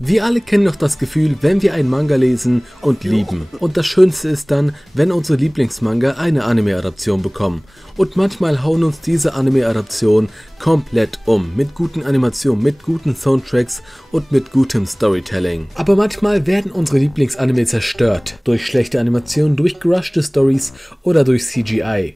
Wir alle kennen doch das Gefühl, wenn wir einen Manga lesen und lieben. Und das Schönste ist dann, wenn unsere Lieblingsmanga eine Anime-Adaption bekommen. Und manchmal hauen uns diese Anime-Adaptionen komplett um. Mit guten Animationen, mit guten Soundtracks und mit gutem Storytelling. Aber manchmal werden unsere Lieblingsanime zerstört. Durch schlechte Animationen, durch gerushte Stories oder durch CGI.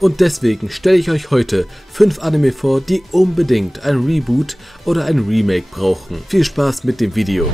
Und deswegen stelle ich euch heute 5 Anime vor, die unbedingt ein Reboot oder ein Remake brauchen. Viel Spaß mit dem Video.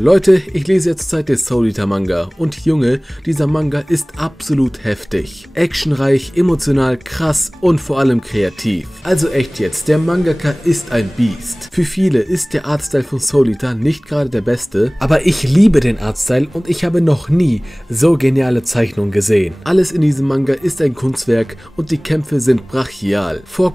Leute, ich lese jetzt Zeit des Soul Eater Manga und Junge, dieser Manga ist absolut heftig. Actionreich, emotional, krass und vor allem kreativ. Also echt jetzt, der Mangaka ist ein Biest. Für viele ist der Artstyle von Soul Eater nicht gerade der beste, aber ich liebe den Artstyle und ich habe noch nie so geniale Zeichnungen gesehen. Alles in diesem Manga ist ein Kunstwerk und die Kämpfe sind brachial. Vor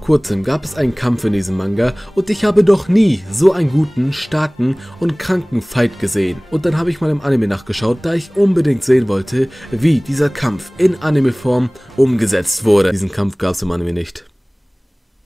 kurzem gab es einen Kampf in diesem Manga und ich habe doch nie so einen guten, starken und kranken Fight gesehen gesehen. Und dann habe ich mal im Anime nachgeschaut, da ich unbedingt sehen wollte, wie dieser Kampf in Anime-Form umgesetzt wurde. Diesen Kampf gab es im Anime nicht.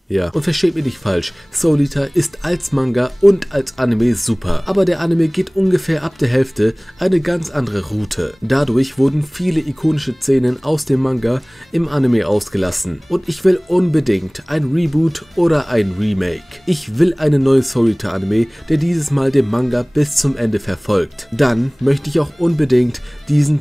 Ja, und versteht mich nicht falsch, Soul Eater ist als Manga und als Anime super, aber der Anime geht ungefähr ab der Hälfte eine ganz andere Route. Dadurch wurden viele ikonische Szenen aus dem Manga im Anime ausgelassen und ich will unbedingt ein Reboot oder ein Remake. Ich will eine neue Soul Eater Anime, der dieses Mal den Manga bis zum Ende verfolgt. Dann möchte ich auch unbedingt diesen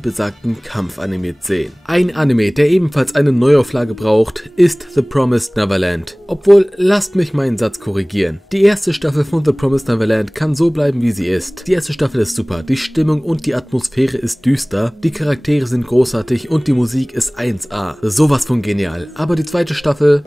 besagten Kampf-Anime sehen. Ein Anime, der ebenfalls eine Neuauflage braucht, ist The Promised Neverland. Obwohl, lasst mich meinen Satz korrigieren. Die erste Staffel von The Promised Neverland kann so bleiben, wie sie ist. Die erste Staffel ist super, die Stimmung und die Atmosphäre ist düster, die Charaktere sind großartig und die Musik ist 1A. Sowas von genial. Aber die zweite Staffel...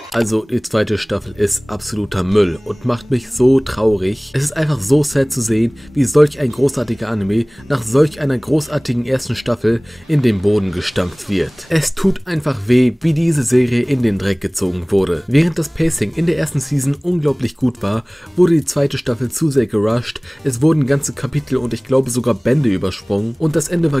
Also die zweite Staffel ist absoluter Müll und macht mich so traurig. Es ist einfach so sad zu sehen, wie solch ein großartiger Anime nach solch einer großartigen ersten Staffel in den Boden gestampft wird. Es tut einfach weh, wie diese Serie in den Dreck gezogen wurde. Während das Pacing in der ersten Season unglaublich gut war, wurde die zweite Staffel zu sehr gerusht, es wurden ganze Kapitel und ich glaube sogar Bände übersprungen und das Ende war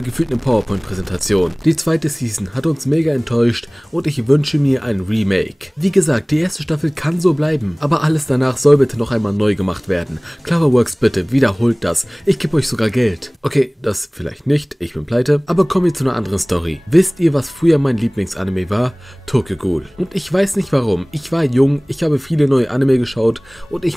gefühlt eine PowerPoint-Präsentation. Die zweite Season hat uns mega enttäuscht und ich wünsche mir ein Remake. Wie gesagt, gesagt, die erste Staffel kann so bleiben, aber alles danach soll bitte noch einmal neu gemacht werden. Cloverworks bitte, wiederholt das. Ich gebe euch sogar Geld. Okay, das vielleicht nicht, ich bin pleite, aber kommen wir zu einer anderen Story. Wisst ihr, was früher mein Lieblingsanime war? Tokyo Ghoul. Und ich weiß nicht warum. Ich war jung, ich habe viele neue Anime geschaut und ich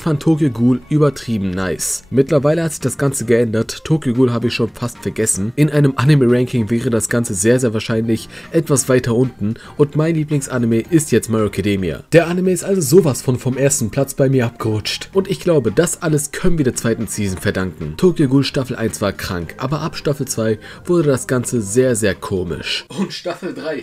fand Tokyo Ghoul übertrieben nice. Mittlerweile hat sich das Ganze geändert. Tokyo Ghoul habe ich schon fast vergessen. In einem Anime-Ranking wäre das Ganze sehr, sehr wahrscheinlich etwas weiter unten und mein Lieblingsanime ist jetzt My Academia. Der Anime ist also sowas von vom ersten Platz bei mir abgerutscht. Und ich glaube, das alles können wir der zweiten Season verdanken. Tokyo Ghoul Staffel 1 war krank, aber ab Staffel 2 wurde das Ganze sehr, sehr komisch. Und Staffel 3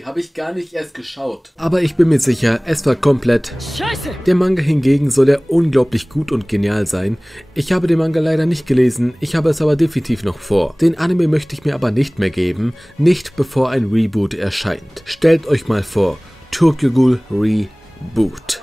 habe ich gar nicht erst geschaut. Aber ich bin mir sicher, es war komplett... Scheiße! Der Manga hingegen soll er unglaublich gut und genial sein. Ich habe den Manga leider nicht gelesen, ich habe es aber definitiv noch vor. Den Anime möchte ich mir aber nicht mehr geben, nicht bevor ein Reboot erscheint. Stellt euch mal vor, Tokyo Ghoul Re boot.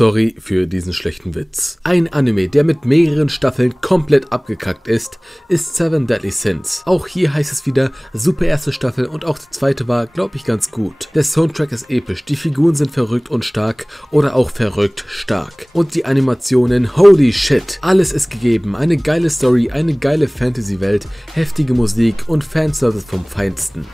Sorry für diesen schlechten Witz. Ein Anime, der mit mehreren Staffeln komplett abgekackt ist, ist Seven Deadly Sins. Auch hier heißt es wieder super erste Staffel und auch die zweite war, glaube ich, ganz gut. Der Soundtrack ist episch, die Figuren sind verrückt und stark oder auch verrückt stark. Und die Animationen, holy shit. Alles ist gegeben, eine geile Story, eine geile Fantasy-Welt, heftige Musik und Fanservice vom Feinsten.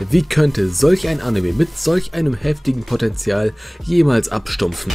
Wie könnte solch ein Anime mit solch einem heftigen Potenzial jemals abstumpfen?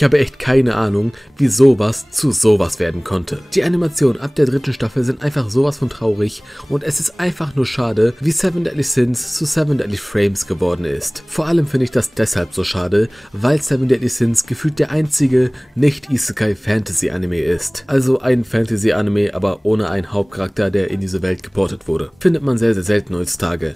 Ich habe echt keine Ahnung, wie sowas zu sowas werden konnte. Die Animationen ab der dritten Staffel sind einfach sowas von traurig und es ist einfach nur schade, wie Seven Deadly Sins zu Seven Deadly Frames geworden ist. Vor allem finde ich das deshalb so schade, weil Seven Deadly Sins gefühlt der einzige nicht-Isekai Fantasy Anime ist. Also ein Fantasy Anime, aber ohne einen Hauptcharakter, der in diese Welt geportet wurde. Findet man sehr, sehr selten heutzutage.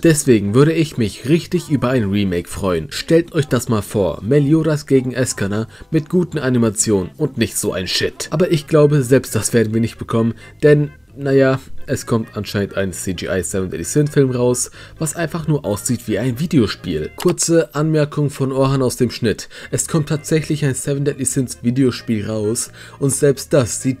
Deswegen würde ich mich richtig über ein Remake freuen. Stellt euch das mal vor, Meliodas gegen Eskanner mit guten Animationen und nicht so ein Shit. Aber ich glaube, selbst das werden wir nicht bekommen, denn naja, Es kommt anscheinend ein CGI 7 Deadly Sin Film raus, was einfach nur aussieht wie ein Videospiel. Kurze Anmerkung von Orhan aus dem Schnitt. Es kommt tatsächlich ein 7 Deadly Sins Videospiel raus und selbst das sieht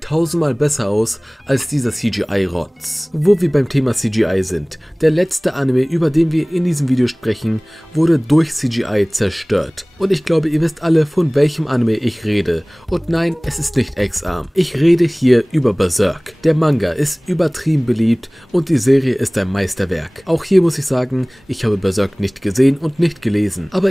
tausendmal besser aus als dieser CGI-Rotz. Wo wir beim Thema CGI sind. Der letzte Anime, über den wir in diesem Video sprechen, wurde durch CGI zerstört. Und ich glaube, ihr wisst alle, von welchem Anime ich rede. Und nein, es ist nicht X-Arm. Ich rede hier über Berserk. Der Manga ist übertrieben beliebt und die Serie ist ein Meisterwerk. Auch hier muss ich sagen, ich habe Berserk nicht gesehen und nicht gelesen. Aber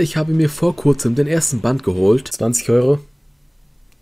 ich habe mir vor kurzem den ersten Band geholt. 20 Euro.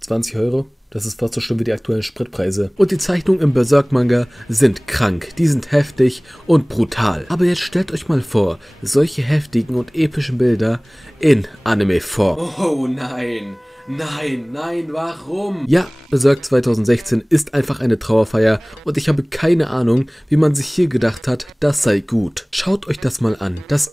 20 Euro. Das ist fast so schlimm wie die aktuellen Spritpreise. Und die Zeichnungen im Berserk-Manga sind krank, die sind heftig und brutal. Aber jetzt stellt euch mal vor, solche heftigen und epischen Bilder in Anime-Form. Oh nein. Nein, nein, warum? Ja, Berserk 2016 ist einfach eine Trauerfeier und ich habe keine Ahnung, wie man sich hier gedacht hat, das sei gut. Schaut euch das mal an, das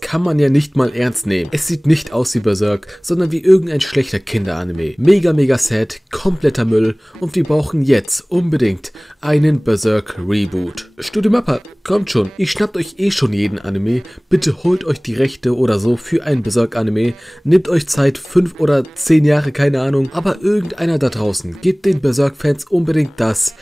kann man ja nicht mal ernst nehmen. Es sieht nicht aus wie Berserk, sondern wie irgendein schlechter Kinderanime. Mega, mega sad, kompletter Müll und wir brauchen jetzt unbedingt einen Berserk Reboot. Studio Mappa, kommt schon, ihr schnappt euch eh schon jeden Anime, bitte holt euch die Rechte oder so für einen Berserk Anime, nehmt euch Zeit, 5 oder 10 Jahre, keine Ahnung, aber irgendeiner da draußen gibt den Berserk-Fans unbedingt das,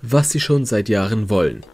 was sie schon seit Jahren wollen.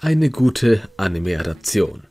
Eine gute Anime-Adaption.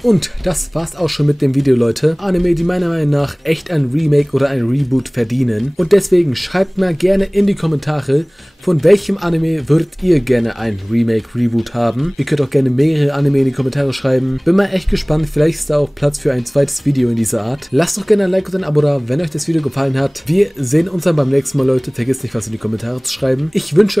Und das war's auch schon mit dem Video, Leute. Anime, die meiner Meinung nach echt ein Remake oder ein Reboot verdienen. Und deswegen schreibt mal gerne in die Kommentare, von welchem Anime würdet ihr gerne ein Remake, Reboot haben. Ihr könnt auch gerne mehrere Anime in die Kommentare schreiben. Bin mal echt gespannt, vielleicht ist da auch Platz für ein zweites Video in dieser Art. Lasst doch gerne ein Like und ein Abo da, wenn euch das Video gefallen hat. Wir sehen uns dann beim nächsten Mal, Leute. Vergesst nicht, was in die Kommentare zu schreiben. Ich wünsche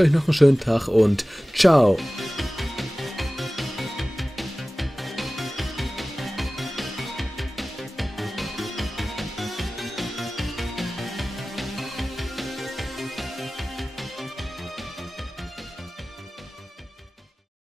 euch noch einen schönen Tag und ciao.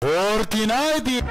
Fortnite